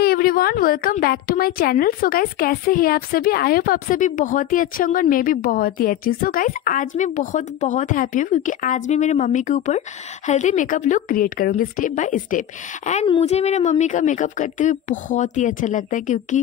Everyone welcome back to my channel so guys कैसे हैं आप सभी? आई होप आप सभी बहुत ही अच्छे होंगे और मैं भी बहुत ही अच्छी हूँ। सो गाइज़ आज मैं बहुत बहुत हैप्पी हूँ क्योंकि आज मैं मेरे मम्मी के ऊपर हेल्दी मेकअप लुक क्रिएट करूँगी स्टेप बाय स्टेप एंड मुझे मेरे मम्मी का मेकअप करते हुए बहुत ही अच्छा लगता है क्योंकि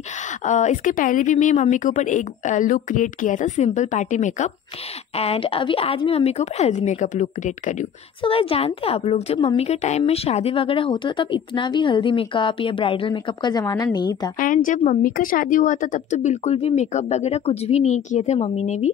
इसके पहले भी मैं मम्मी के ऊपर एक लुक क्रिएट किया था सिंपल पार्टी मेकअप एंड अभी आज मैं मम्मी के ऊपर हेल्दी मेकअप लुक क्रिएट कर हूँ। सो गाइस जानते हैं आप लोग, जब मम्मी के टाइम में शादी वगैरह होता था, तब इतना भी हेल्दी मेकअप या ब्राइडल मेकअप ज़माना नहीं था। एंड जब मम्मी का शादी हुआ था, तब तो बिल्कुल भी मेकअप वगैरह कुछ भी नहीं किए थे मम्मी ने भी।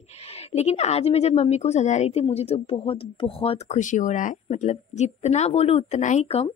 लेकिन आज मैं जब मम्मी को सजा रही थी, मुझे तो बहुत बहुत खुशी हो रहा है। मतलब जितना बोलूँ, उतना ही कम।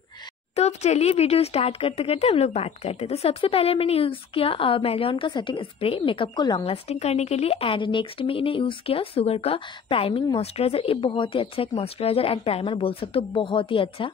तो अब चलिए वीडियो स्टार्ट करते करते हम लोग बात करते हैं। तो सबसे पहले मैंने यूज़ किया मेलियन का सेटिंग स्प्रे मेकअप को लॉन्ग लास्टिंग करने के लिए एंड नेक्स्ट में इन्हें यूज़ किया सुगर का प्राइमिंग मॉइस्चराइज़र ये बहुत ही अच्छा एक मॉइस्चराइज़र एंड प्राइमर बोल सकते हो, बहुत ही अच्छा।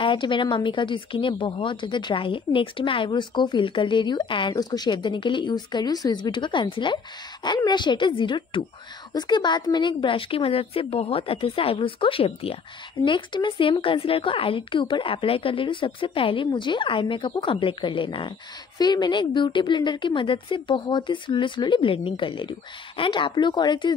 एंड मेरा मम्मी का जो स्किन है, बहुत ज़्यादा ड्राई है। नेक्स्ट मैं आईब्रोज को फिल कर ले रही हूँ एंड उसको शेप देने के लिए यूज़ कर रही हूँ स्विस ब्यूटी का कंसीलर एंड मेरा शेड है ज़ीरो टू उसके बाद मैंने एक ब्रश की मदद से बहुत अच्छे से आईब्रोज को शेप दिया। नेक्स्ट मैं सेम कंसीलर को आईलिट के ऊपर अप्लाई कर ले रही हूँ। सबसे पहले मुझे आई मेकअप को कंप्लीट कर लेना है। फिर मैंने एक ब्यूटी ब्लेंडर की मदद से बहुत ही स्लोली स्लोली ब्लेंडिंग कर ले रही हूँ। एंड आप लोग और एक चीज़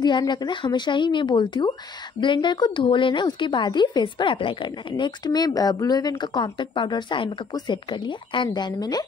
ध्यान रखना है, हमेशा ही मैं बोलती हूँ ब्लेंडर को धो लेना है, उसके बाद ही फेस पर अप्लाई करना है। नेक्स्ट में ब्लू एवन का कॉम्पैक्ट पाउडर से आई मेकअप को सेट कर लिया। एंड देन मैंने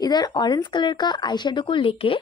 इधर ऑरेंज कलर का आई को लेके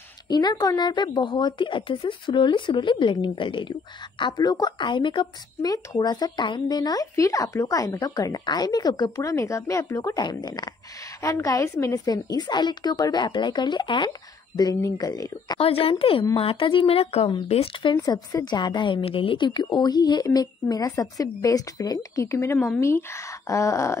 इनर कॉर्नर पे बहुत ही अच्छे से स्लोली स्लोली ब्लेंडिंग कर ले रही हूँ। आप लोगों को आई मेकअप में थोड़ा सा टाइम देना है, फिर आप लोग को आई मेकअप करना आई मेकअप का पूरा मेकअप में आप लोगों को टाइम देना है। एंड गाइस मैंने सेम इस आईलेट के ऊपर भी अप्लाई कर लिया। एंड ब्लेंडिंग कर ले रही हूँ और जानते हैं माता जी मेरा कम बेस्ट फ्रेंड सबसे ज़्यादा है मेरे लिए क्योंकि वही है मे, मेरा सबसे बेस्ट फ्रेंड क्योंकि मेरा मम्मी आ,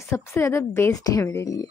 सबसे ज़्यादा बेस्ट है मेरे लिए।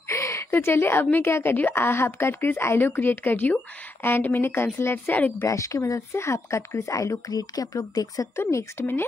तो चलिए अब मैं क्या कर रही हूँ half cut crease eye look create कर रही हूँ एंड मैंने कंसलर से और एक ब्रश की मदद से half cut crease eye look create किया आप लोग देख सकते हो। नेक्स्ट मैंने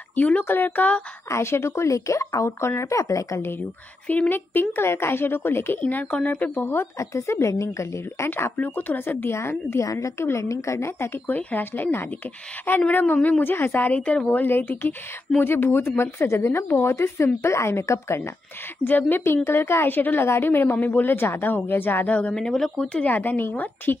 येलो कलर का आई को लेके आउट कॉर्नर पे अप्लाई कर ले रही हूँ। फिर मैंने पिंक कलर का आई को लेके इनर कॉर्नर पे बहुत अच्छे से ब्लेंडिंग कर ले रही हूँ। एंड आप लोगों को थोड़ा सा ध्यान ध्यान रख के ब्लेंडिंग करना है ताकि कोई हराश लाइन ना दिखे। एंड मेरा मम्मी मुझे हंसा रही थी और बोल रही थी कि मुझे भूत मत सजा देना, बहुत ही सिंपल आई मेकअप करना। जब मैं पिंक कलर का आई लगा रही हूँ, मेरे मम्मी बोल रहे, ज़्यादा हो गया, ज़्यादा हो गया। मैंने बोला, कुछ ज़्यादा नहीं हुआ ठीक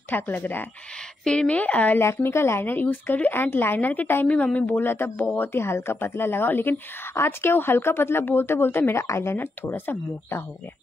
ठाक लग रहा है। फिर मैं लैक्मी का लाइनर यूज़ कर रही हूँ। एंड लाइनर के टाइम भी मम्मी बोल रहा था, बहुत ही हल्का पतला लगाओ लेकिन आज क्या वो हल्का पतला बोलते बोलते मेरा आईलाइनर थोड़ा सा मोटा हो गया।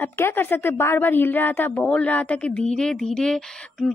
अब क्या कर सकते बार बार हिल रहा था, बोल रहा था कि धीरे धीरे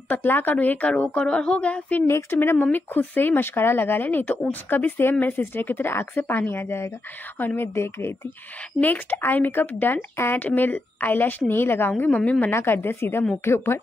पतला करो, ये करो, वो करो और हो गया। फिर नेक्स्ट मेरा मम्मी खुद से ही मशकरा लगा ले, नहीं तो उसका भी सेम मेरे सिस्टर की तरह आँख से पानी आ जाएगा और मैं देख रही थी। Next eye makeup done and मैं आई लैश नहीं लगाऊँगी, मम्मी मना कर दिया सीधा मुँह के ऊपर।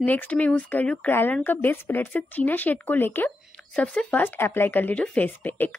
नेक्स्ट मैं यूज़ कर रही हूँ क्रैलन का बेस्ट प्लेट से चीना शेड को लेके। सबसे फ़र्स्ट अप्लाई कर ले रही हूँ फेस पे, एक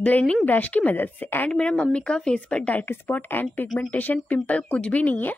ब्लेंडिंग ब्रश की मदद से। एंड मेरा मम्मी का फेस पर dark spot and pigmentation pimple कुछ भी नहीं है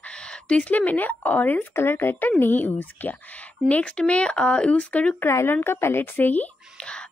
तो इसलिए मैंने ऑरेंज कलर करेक्टर नहीं यूज़ किया। नेक्स्ट मैं यूज़ कर रही हूँ क्राइलॉन का पैलेट से ही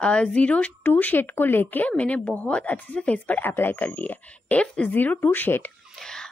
ज़ीरो टू शेड को लेके मैंने बहुत अच्छे से फेस पर अप्लाई कर लिया F zero two shade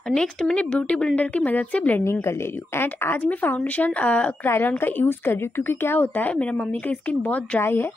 next मैंने ब्यूटी ब्लेंडर की मदद से ब्लेंडिंग कर ले रही हूँ। एंड आज मैं फाउंडेशन क्रायलॉन का यूज़ कर रही हूँ, क्योंकि क्या होता है, मेरा मम्मी का स्किन बहुत ड्राई है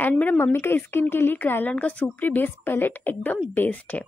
एंड मेरे मम्मी का स्किन के लिए क्रायलॉन का सुपरी बेस्ट पैलेट एकदम बेस्ट है।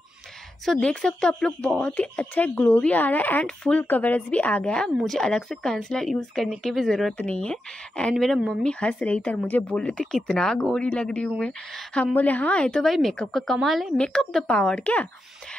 सो so, देख सकते हो आप लोग बहुत ही अच्छा ग्लो भी आ रहा है एंड फुल कवरेज भी आ गया मुझे अलग से कंसलर यूज़ करने की भी ज़रूरत नहीं है। एंड मेरा मम्मी हंस रही थी और मुझे बोल रही थी कितना गोरी लग रही हूँ मैं। हम बोले हाँ ये तो भाई मेकअप का कमाल है। मेकअप द पावर क्या?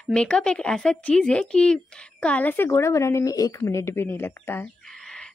मेकअप एक ऐसा चीज़ है कि काला से गोरा बनाने में एक मिनट भी नहीं लगता है।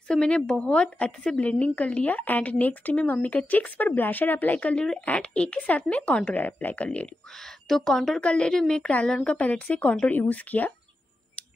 सो so, मैंने बहुत अच्छे से ब्लेंडिंग कर लिया एंड नेक्स्ट में मम्मी का चिक्स पर ब्लैशर अप्लाई कर ले रही हूँ एंड एक ही साथ में कॉन्टोर अप्लाई कर ले रही हूँ। तो कॉन्टोर कर ले रही हूँ मैं क्रैलन का पैलेट से कॉन्टोर यूज़ किया।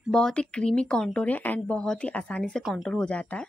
बहुत ही क्रीमी कॉन्टोर है एंड बहुत ही आसानी से कॉन्टोर हो जाता है।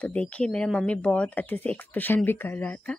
तो देखिए मेरा मम्मी बहुत अच्छे से एक्सप्रेशन भी कर रहा था।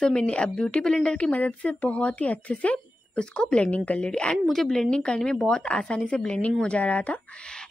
सो so, मैंने अब ब्यूटी ब्लेंडर की मदद से बहुत ही अच्छे से उसको ब्लेंडिंग कर ले रही एंड मुझे ब्लेंडिंग करने में बहुत आसानी से ब्लेंडिंग हो जा रहा था।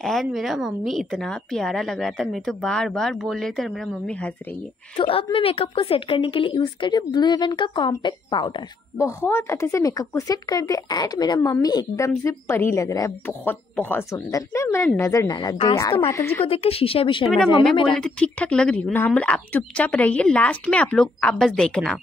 एंड मेरा मम्मी इतना प्यारा लग रहा था मैं तो बार बार बोल रही थी और मेरा मम्मी हंस रही है। तो अब मैं मेकअप को सेट करने के लिए यूज़ कर रही हूँ ब्लू हेवन का कॉम्पैक्ट पाउडर बहुत अच्छे से मेकअप को सेट कर दे एंड मेरा मम्मी एकदम से परी लग रहा है। बहुत बहुत सुंदर मेरा नज़र ना लग गया तो माता जी को देख के शीशा भी मेरा मम्मी बोल रही थी ठीक ठाक लग रही हूँ ना हम आप चुपचाप रहिए लास्ट में आप लोग आप बस देखना।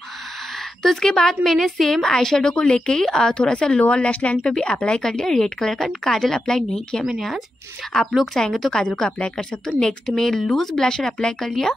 तो उसके बाद मैंने सेम आई को लेके थोड़ा सा लोअर लेफ़्ट लाइन पे भी अप्लाई कर लिया। रेड कलर का काजल अप्लाई नहीं किया मैंने आज। आप लोग चाहेंगे तो काजल को अप्लाई कर सकते हो। नेक्स्ट में लूज ब्लशर अप्लाई कर लिया।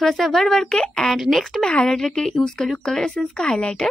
थोड़ा सा वर्ड वर्ड के एंड नेक्स्ट में हाईलाइटर के यूज़ कर हूँ। कलर एसेंस का हाईलाइटर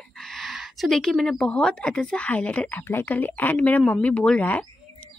सो देखिए, मैंने बहुत अच्छे से हाईलाइटर अप्लाई कर लिया। एंड मेरा मम्मी बोल रहा है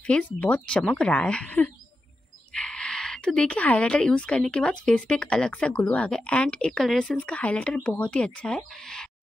फेस बहुत चमक रहा है। तो देखिए हाइलाइटर यूज़ करने के बाद फेस पे एक अलग सा ग्लो आ गया। एंड एक कलर एसेंस का हाइलाइटर बहुत ही अच्छा है।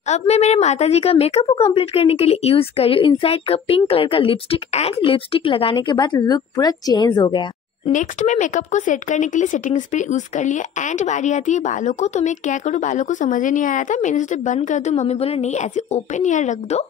अब मैं मेरे माता जी का मेकअप को कंप्लीट करने के लिए यूज़ कर रही हूँ। इनसाइड का पिंक कलर का लिपस्टिक एंड लिपस्टिक लगाने के बाद लुक पूरा चेंज हो गया। नेक्स्ट मैं मेकअप को सेट करने के लिए सेटिंग स्प्रे यूज़ कर लिया। एंड बारी आती है बालों को तो मैं क्या करूँ? बालों को समझ नहीं आ रहा था। मैंने सोचा, बंद कर दूँ? मम्मी बोला, नहीं, ऐसे ओपन यहाँ रख दो।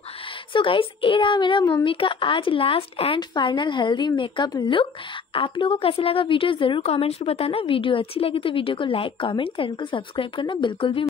सो गाइस ये रहा मेरा मम्मी का आज last and final healthy makeup look आप लोगों को कैसा लगा वीडियो? ज़रूर कमेंट्स में बताना। वीडियो अच्छी लगी तो वीडियो को लाइक कमेंट चैनल को सब्सक्राइब करना बिल्कुल भी